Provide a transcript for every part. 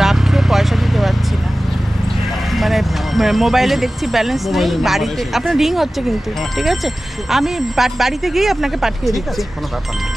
ডাব খেয়ে পয়সা দিতে পারছি না। মানে মোবাইলে দেখছি ব্যালেন্স নেই বাড়িতে আপনার রিং হচ্ছে কিন্তু ঠিক আছে? আমি বাড়িতে গিয়েই আপনাকে পাঠিয়ে ঠিক দিচ্ছি কোনো ব্যাপার না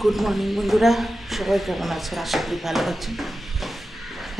গুড মর্নিং বন্ধুরা। সবাই কেমন আছেন? আশা করি ভালো আছেন।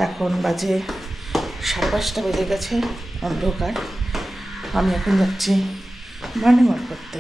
এখন বাজে সাড়ে পাঁচটা বেজে গেছে অন্ধকার। আমি এখন যাচ্ছি মর্নিং ওয়াক করতে।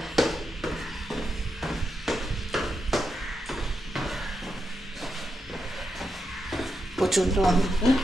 প্রচণ্ড অন্ধকার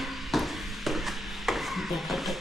দেখাটা একটু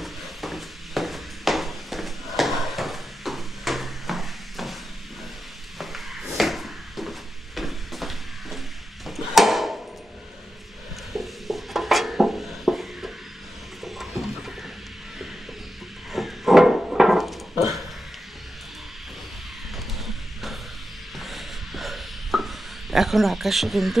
এখন আকাশে কিন্তু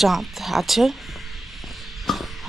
চাঁদ আছে।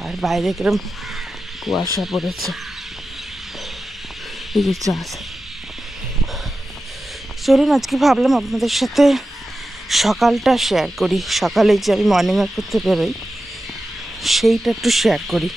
আর বাইরে কিরম কুয়াশা পড়েছে। এই যে চাঁদ। চলুন, আজকে ভাবলাম আপনাদের সাথে সকালটা শেয়ার করি। সকালে যে আমি মর্নিং ওয়াক করতে বেরোই, সেইটা একটু শেয়ার করি।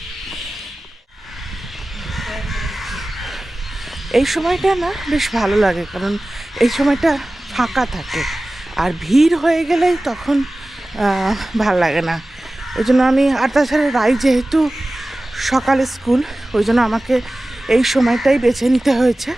এই সময়টা না বেশ ভালো লাগে, কারণ এই সময়টা ফাঁকা থাকে। আর ভিড় হয়ে গেলেই তখন ভালো লাগে না। ওই জন্য আমি আর তাছাড়া রাই যেহেতু সকালে স্কুল, ওই জন্য আমাকে এই সময়টাই বেছে নিতে হয়েছে।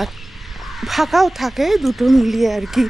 আর ফাঁকাও থাকে, দুটো মিলিয়ে আর কি,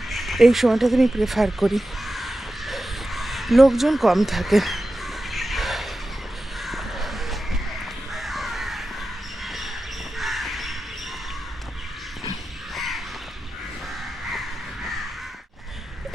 এই সময়টাতে আমি প্রেফার করি। লোকজন কম থাকে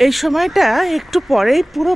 এই সময়টা একটু পরেই পুরো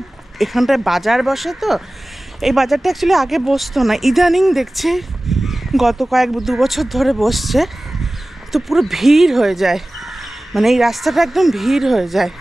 এখানটায় বাজার বসে তো। এই বাজারটা অ্যাকচুয়ালি আগে বসতো না। ইদানিং দেখছি গত কয়েক দু বছর ধরে বসছে। তো পুরো ভিড় হয়ে যায়। মানে এই রাস্তাটা একদম ভিড় হয়ে যায়।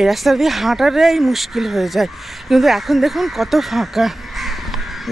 এই রাস্তা দিয়ে হাঁটাটাই মুশকিল হয়ে যায়। কিন্তু এখন দেখুন কত ফাঁকা।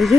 এই যে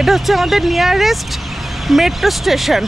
এটা হচ্ছে আমাদের nearest metro station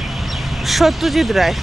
Satyajit Ray.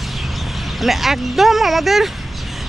মানে একদম আমাদের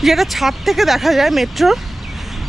যেটা ছাদ থেকে দেখা যায় মেট্রো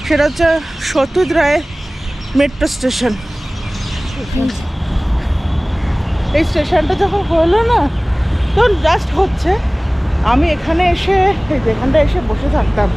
সেটা হচ্ছে সত্যজিৎ রায়ের মেট্রো স্টেশন এই স্টেশনটা যখন হলো না, তখন জাস্ট হচ্ছে। আমি এখানে এসে এখানটা এসে বসে থাকতাম।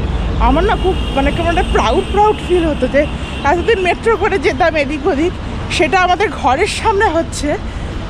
আমার না খুব মানে কেমন একটা প্রাউড প্রাউড ফিল হতো যে, এতদিন মেট্রো করে যেতাম এদিক ওদিক। সেটা আমাদের ঘরের সামনে হচ্ছে,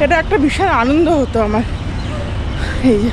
এটা একটা বিশাল আনন্দ হতো আমার। এই যে।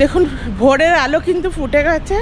দেখুন, ভোরের আলো কিন্তু ফুটে গেছে,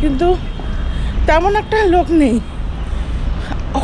কিন্তু তেমন একটা লোক নেই।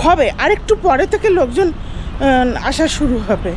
হবে, আরেকটু পরে থেকে লোকজন আসা শুরু হবে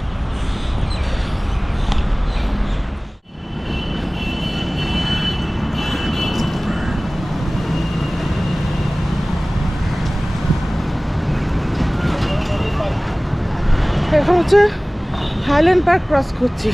এখন হচ্ছে হাইল্যান্ড পার্ক ক্রস করছি।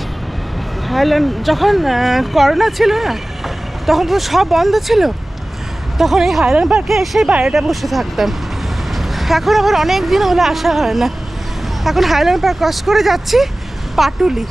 হাইল্যান্ড যখন করোনা ছিল না, তখন তো সব বন্ধ ছিল। তখন এই হাইল্যান্ড পার্কে এসেই বাইরেটা বসে থাকতাম। এখন আবার অনেক দিন হলে আসা হয় না। এখন হাইল্যান্ড পার্ক ক্রস করে যাচ্ছি পাটুলি।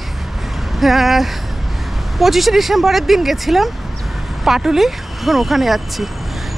পঁচিশে ডিসেম্বরের দিন গেছিলাম পাটুলি, এখন ওখানে যাচ্ছি।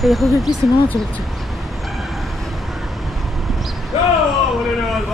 দেখো কি সিনেমা চলছে। ভোলেনাথ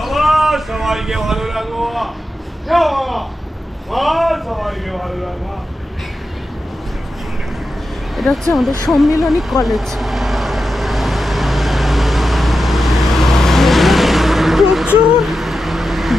ভালো রাখো এটা হচ্ছে আমাদের সম্মিলনী কলেজ প্রচুর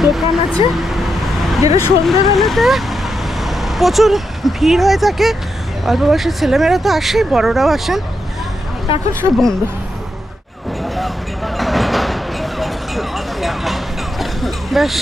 দোকান আছে, যেটা সন্ধ্যাবেলাতে প্রচুর ভিড় হয়ে থাকে। অল্প বয়সের ছেলেমেয়েরা তো আসেই, বড়রাও আসেন। এখন সব বন্ধ। বেশ,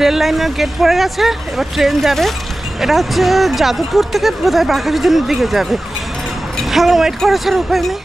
রেল লাইনের গেট পড়ে গেছে, এবার ট্রেন যাবে। এটা হচ্ছে যাদবপুর থেকে বোধহয় বাঘাজনের দিকে যাবে। আমার ওয়েট করা ছাড়া উপায় নেই।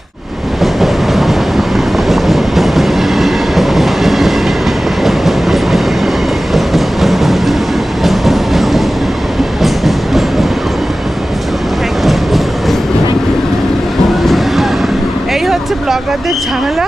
এই হচ্ছে ব্লগারদের ঝামেলা।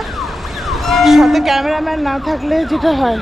সাথে ক্যামেরাম্যান না থাকলে যেটা হয়?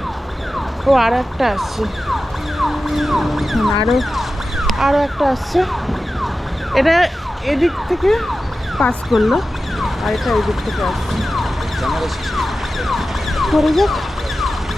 ও, আর একটা আসছে। আরও আরও একটা আসছে। এটা এদিক থেকে পাস করল, আর এটা এদিক থেকে আসছে। করে যাক,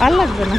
আর লাগবে না।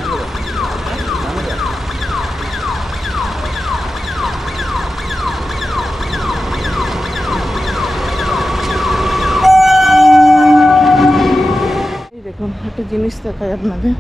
দেখুন, একটা জিনিস দেখায় আপনাদের।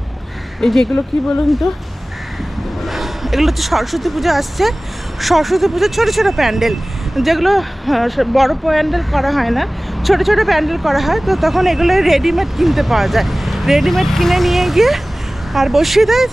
এই যেগুলো কি বলুন তো? এগুলো হচ্ছে সরস্বতী পুজো আসছে। সরস্বতী পুজোর ছোটো ছোটো প্যান্ডেল যেগুলো আহ, বড় প্যান্ডেল করা হয় না। ছোটো ছোটো প্যান্ডেল করা হয় তো তখন এগুলো রেডিমেড কিনতে পাওয়া যায়। রেডিমেড কিনে নিয়ে গিয়ে আর বসিয়ে দেয়।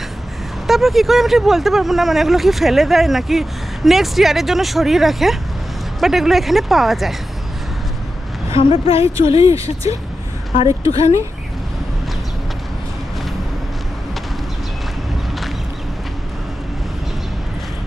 তারপর কী করে আমি ঠিক বলতে পারব না মানে এগুলো কি ফেলে দেয় নাকি নেক্সট ইয়ারের জন্য সরিয়ে রাখে? বাট এগুলো এখানে পাওয়া যায়। আমরা প্রায় চলেই এসেছি। আর একটুখানি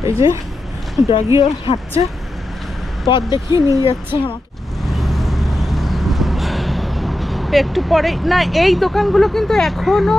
এই যে ডগিও হাঁটছে, পথ দেখিয়ে নিয়ে যাচ্ছে আমাকে। একটু পরে, না, এই দোকানগুলো কিন্তু এখনও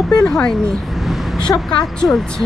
ওপেন হয়নি। সব কাজ চলছে।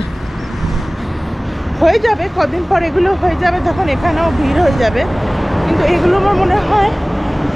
হয়ে যাবে, কদিন পর এগুলো হয়ে যাবে, তখন এখানেও ভিড় হয়ে যাবে। কিন্তু এগুলো আমার মনে হয়,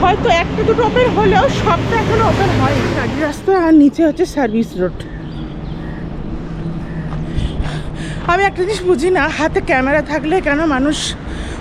হয়তো একটা দুটো ওপেন হলেও সবটা এখনও ওপেন হয়নি। গাড়ি রাস্তা আর নিচে হচ্ছে সার্ভিস রোড আমি একটা জিনিস বুঝি না, হাতে ক্যামেরা থাকলে কেন মানুষ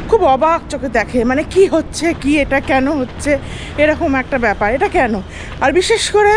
খুব অবাক চোখে দেখে? মানে কি হচ্ছে, কি এটা, কেন হচ্ছে? এরকম একটা ব্যাপার। এটা কেন? আর বিশেষ করে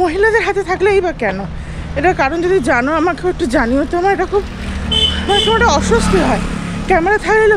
মহিলাদের হাতে থাকলেই বা কেন? এটার কারণ যদি জানো আমাকে একটু জানিও তো আমার, এটা খুব, আমার কেমন অস্বস্তি হয়। ক্যামেরা থাকলে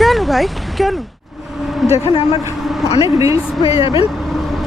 কেন ভাই? কেন? যেখানে আমার অনেক রিলস পেয়ে যাবেন।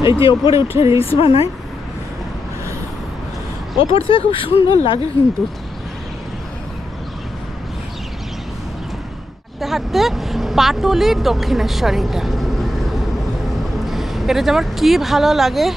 এই যে ওপরে উঠে রিলস বানায় ওপর থেকে খুব সুন্দর লাগে কিন্তু। হাঁটতে পাটলির দক্ষিণেশ্বর এটা এটা যে আমার কী ভালো লাগে।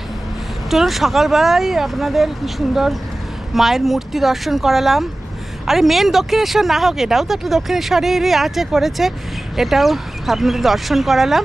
চলুন সকালবেলায় আপনাদের কি সুন্দর মায়ের মূর্তি দর্শন করালাম। আরে মেন দক্ষিণেশ্বর না হোক, এটাও তো একটা দক্ষিণেশ্বরেরই আছে, করেছে। এটাও আপনাদের দর্শন করালাম।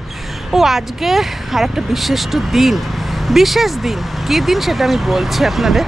ও, আজকে আর একটা বিশিষ্ট দিন। বিশেষ দিন। কী দিন সেটা আমি বলছি আপনাদের।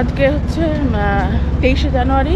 আজকে হচ্ছে তেইশে জানুয়ারি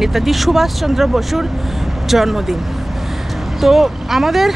নেতাজি সুভাষচন্দ্র বসুর জন্মদিন। তো আমাদের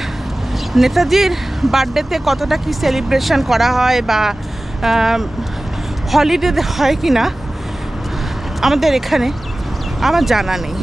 নেতাজির বার্থডেতে কতটা কি সেলিব্রেশন করা হয় বা হলিডে হয় কি না, আমাদের এখানে আমার জানা নেই।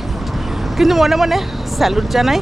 কিন্তু মনে মনে স্যালুট জানাই,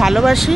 ভালোবাসি।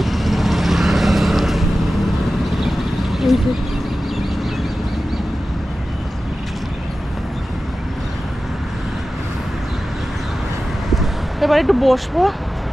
এবার একটু বসবো।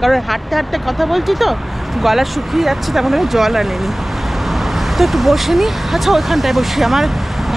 কারণ হাঁটতে হাঁটতে কথা বলছি তো, গলা শুকিয়ে যাচ্ছে, তেমন আমি জল আনিনি। তো একটু বসে নি। আচ্ছা ওইখানটায় বসি। আমার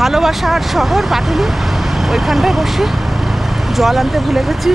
ভালোবাসা আর শহর পাটুলি, ওইখানটায় বসি। জল আনতে ভুলে গেছি।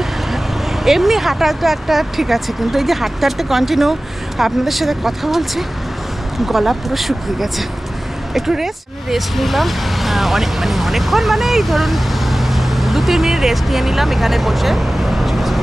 এমনি হাঁটা তো একটা ঠিক আছে, কিন্তু এই যে হাঁটতে হাঁটতে কন্টিনিউ আপনাদের সাথে কথা বলছি, গলা পুরো শুকিয়ে গেছে। একটু রেস্ট আমি রেস্ট নিলাম। অনেক মানে অনেকক্ষণ মানে এই ধরুন দু তিন মিনিট রেস্ট নিয়ে নিলাম এখানে বসে।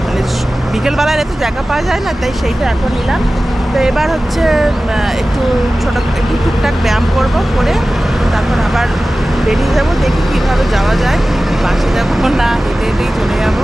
মানে বিকেলবেলায় এত জায়গা পাওয়া যায় না, তাই সেইটা এখন নিলাম। তো এবার হচ্ছে একটু ছোটো, একটু টুকটাক ব্যায়াম করব করে তারপর আবার বেরিয়ে যাব, দেখি কীভাবে যাওয়া যায়, বাসে যাব না, হেঁটে হেঁটেই চলে যাব।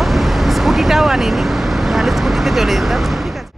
স্কুটিটাও আনিনি, তাহলে স্কুটিতে চলে যেতাম। ঠিক আছে।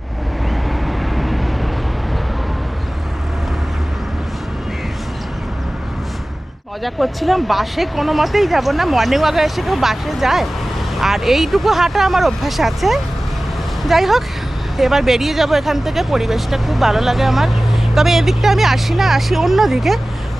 মজা করছিলাম, বাসে কোনো মতেই যাব না, মর্নিং ওয়াকে এসে কেউ বাসে যায়। আর এইটুকু হাঁটা আমার অভ্যাস আছে। যাই হোক, এবার বেরিয়ে যাব এখান থেকে। পরিবেশটা খুব ভালো লাগে আমার। তবে এদিকটা আমি আসি না, আসি অন্য দিকে।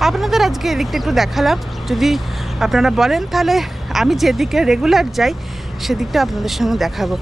আপনাদের আজকে এদিকটা একটু দেখালাম। যদি আপনারা বলেন তাহলে আমি যেদিকে রেগুলার যাই, সেদিকটা আপনাদের সঙ্গে দেখাবো।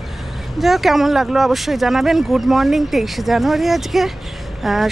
যাই হোক, কেমন লাগল অবশ্যই জানাবেন। গুড মর্নিং তেইশে জানুয়ারি আজকে।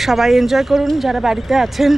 সবাই এনজয় করুন, যারা বাড়িতে আছেন,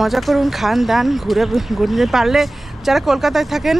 মজা করুন, খান দান, ঘুরে, ঘুরতে পারলে, যারা কলকাতায় থাকেন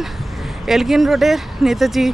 এলগিন রোডে নেতাজি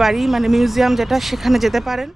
বাড়ি মানে মিউজিয়াম যেটা সেখানে যেতে পারেন।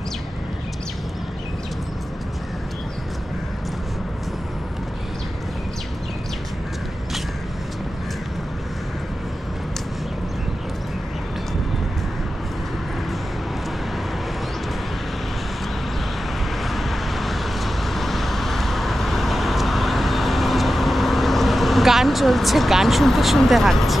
গান চলছে, গান শুনতে শুনতে হাঁটছি।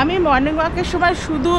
আমি মর্নিং ওয়াকের সময় শুধু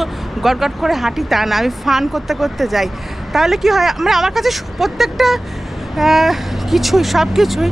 গড়গড় করে হাঁটি তা না, আমি ফান করতে করতে যাই। তাহলে কি হয় মানে আমার কাছে প্রত্যেকটা কিছুই সব কিছুই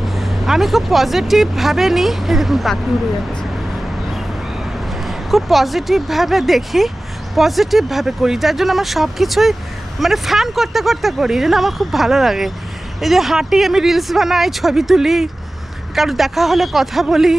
আমি খুব পজিটিভভাবে নিই দেখুন পাখি উড়ে যাচ্ছে। খুব পজিটিভভাবে দেখি পজিটিভভাবে করি যার জন্য আমার সব কিছুই মানে ফান করতে করতে করি জন্য আমার খুব ভালো লাগে। এই যে হাঁটি আমি রিলস বানাই ছবি তুলি কারও দেখা হলে কথা বলি।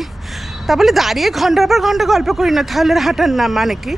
তা বলে দাঁড়িয়ে ঘণ্টার পর ঘণ্টা গল্প করি না তাহলে হাঁটার না মানে কি?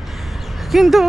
কিন্তু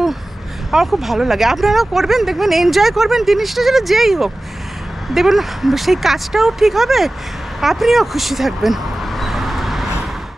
আমার খুব ভালো লাগে। আপনারাও করবেন দেখবেন এনজয় করবেন জিনিসটা যেটা যেই হোক। দেখবেন সেই কাজটাও ঠিক হবে আপনিও খুশি থাকবেন।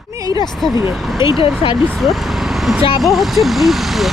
আমি এই রাস্তা দিয়ে এইটার সার্ভিস রোড যাব হচ্ছে ব্রিজ দিয়ে।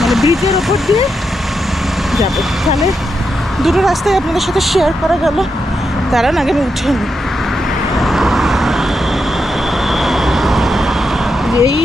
মানে ব্রিজের ওপর দিয়ে যাব। তাহলে দুটো রাস্তায় আপনাদের সাথে শেয়ার করা গেল। তারা আগে আমি উঠে এই,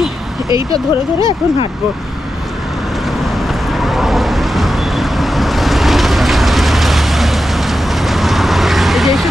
এইটা ধরে ধরে এখন হাঁটবো।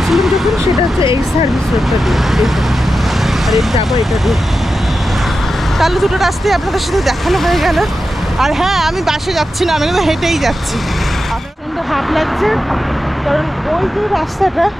যে যখন, সেটা হচ্ছে এই সার্ভিস রোডটা দিয়ে। আর এই যাব এটা দিয়ে। তাহলে দুটো রাস্তায় আপনাদের সাথে দেখানো হয়ে গেল। আর হ্যাঁ আমি বাসে যাচ্ছি না, আমি কিন্তু হেঁটেই যাচ্ছি। প্রচণ্ড হাফ লাগছে, কারণ ওই যে রাস্তাটা,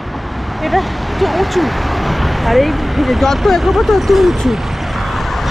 এটা একটু উঁচু। আর এই যত এগোবো, তত উঁচু।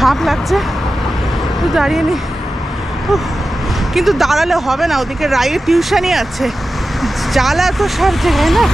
হাফ লাগছে। তো দাঁড়িয়ে নি। কিন্তু দাঁড়ালে হবে না, ওদিকে রায়ের টিউশনই আছে। জ্বালা তো সব জায়গায় না।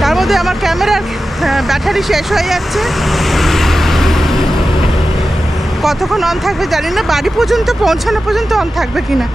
তার মধ্যে আমার ক্যামেরার ব্যাটারি শেষ হয়ে যাচ্ছে। কতক্ষণ অন থাকবে জানি না, বাড়ি পর্যন্ত পৌঁছানো পর্যন্ত অন থাকবে কিনা।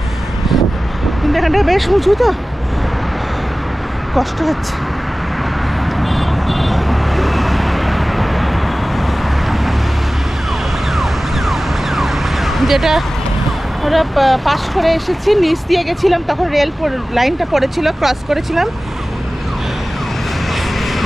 কিন্তু এখানটা বেশ উঁচু তো। কষ্ট হচ্ছে। যেটা ওরা পা- পাস করে এসেছি, নিচ দিয়ে গেছিলাম, তখন রেল লাইনটা পড়েছিল ক্রস করেছিলাম।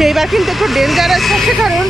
এইবার কিন্তু একটু ডেঞ্জারাস আছে কারণ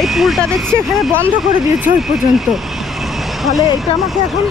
এই পুলটা দেখছি এখানে বন্ধ করে দিয়েছে ওই পর্যন্ত। ফলে এটা আমাকে এখন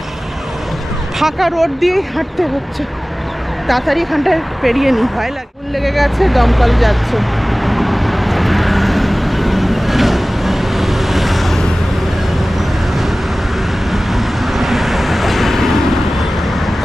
ফাঁকা রোড দিয়েই হাঁটতে হচ্ছে। তাড়াতাড়ি এখানটায় পেরিয়ে নি। ভয় লাগে। ফুল লেগে গেছে, দমকল যাচ্ছে।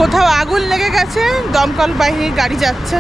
কোথাও আগুন লেগে গেছে, দমকল বাহিনীর গাড়ি যাচ্ছে।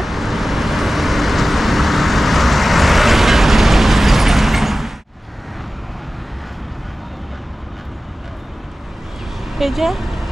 এই যে,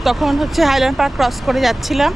তখন হচ্ছে হাইল্যান্ড পার্ক ক্রস করে যাচ্ছিলাম।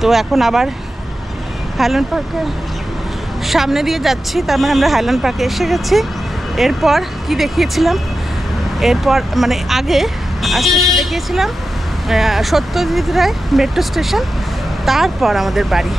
তো এখন আবার হাইল্যান্ড পার্কের সামনে দিয়ে যাচ্ছি, তার মানে আমরা হাইল্যান্ড পার্কে এসে গেছি। এরপর কি দেখিয়েছিলাম? এরপর মানে আগে আস্তে আস্তে দেখিয়েছিলাম? সত্যজিৎ রায় মেট্রো স্টেশন তারপর আমাদের বাড়ি।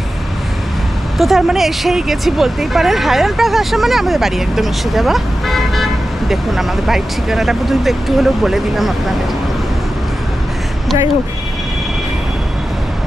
তো তার মানে এসেই গেছি বলতেই পারেন হাইল্যান্ড পার্ক আসা মানে আমাদের বাড়ি একদম এসে যাওয়া। দেখুন আমাদের বাড়ির ঠিকানাটা পর্যন্ত একটু হলেও বলে দিলাম আপনাদের। যাই হোক,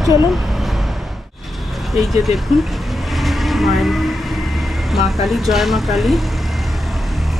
চলুন। এই যে দেখুন মায়ের মা কালী, জয় মা কালী।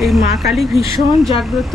এই মা কালী ভীষণ জাগ্রত।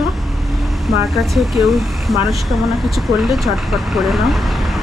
মার কাছে কেউ মানুষ কামনা কিছু করলে চটপট করে নাও।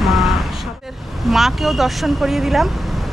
মা সবের মাকেও দর্শন করিয়ে দিলাম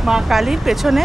মা কালীর পেছনে।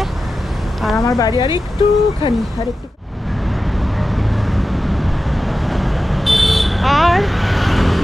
আর আমার বাড়ি আর একটুখানি, আর একটু আর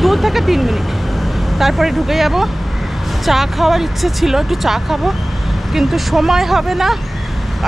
দু থেকে তিন মিনিট। তারপরে ঢুকে যাব। চা খাওয়ার ইচ্ছে ছিল, একটু চা খাব, কিন্তু সময় হবে না।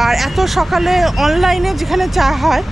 আর এত সকালে অনলাইনে যেখানে চা হয়,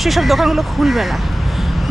সেসব দোকানগুলো খুলবে না।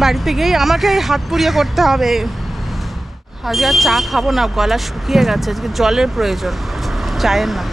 বাড়িতে গিয়েই আমাকে হাত পুড়িয়ে করতে হবে। আজ আর চা খাব না, গলা শুকিয়ে গেছে, আজকে জলের প্রয়োজন, চায়ের না।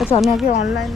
আচ্ছা আমি আগে অনলাইন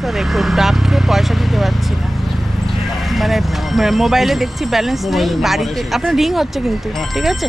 অবস্থা দেখুন ডাব খেয়ে পয়সা দিতে পারছি না। মানে মোবাইলে দেখছি ব্যালেন্স নেই বাড়িতে আপনার রিং হচ্ছে কিন্তু ঠিক আছে?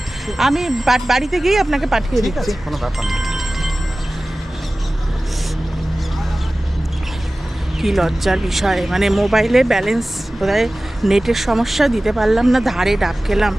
আমি বাড়িতে গিয়েই আপনাকে পাঠিয়ে দিচ্ছি। কোনো ব্যাপার না। কি লজ্জার বিষয়। মানে মোবাইলে ব্যালেন্স বোধহয় নেটের সমস্যা দিতে পারলাম না ধারে ডাব খেলাম।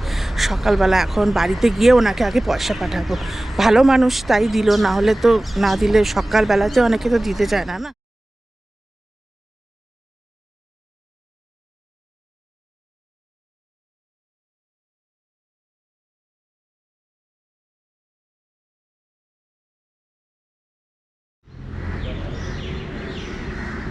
সকালবেলা এখন বাড়িতে গিয়ে ওনাকে আগে পয়সা পাঠাবো। ভালো মানুষ তাই দিল না হলে তো না দিলে সকালবেলাতে অনেকে তো দিতে চায় না না?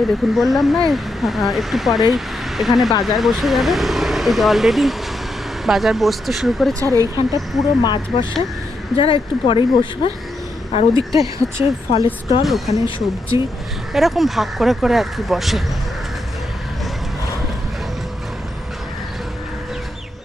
এই দেখুন বললাম না একটু পরেই এখানে বাজার বসে যাবে। এই যে অলরেডি বাজার বসতে শুরু করেছে, আর এইখানটা পুরো মাছ বসে। যারা একটু পরেই বসবে, আর ওদিকটায় হচ্ছে ফলের স্টল, ওখানে সবজি, এরকম ভাগ করে করে আর কি বসে।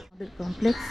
আমাদের কমপ্লেক্স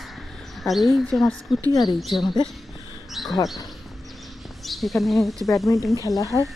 আর এই যে আমার স্কুটি আর এই যে আমাদের ঘর। এখানে হচ্ছে ব্যাডমিন্টন খেলা হয়।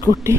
স্কুটি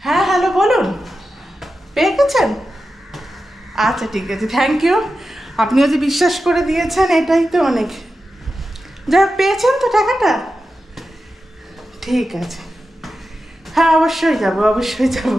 হ্যাঁ হ্যালো, বলুন। পেয়ে গেছেন? আচ্ছা ঠিক আছে থ্যাংক ইউ আপনিও যে বিশ্বাস করে দিয়েছেন, এটাই তো অনেক। যা পেয়েছেন তো টাকাটা? ঠিক আছে। হ্যাঁ অবশ্যই যাব অবশ্যই যাব।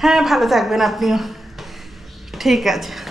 হ্যাঁ ভালো থাকবেন আপনিও। ঠিক আছে।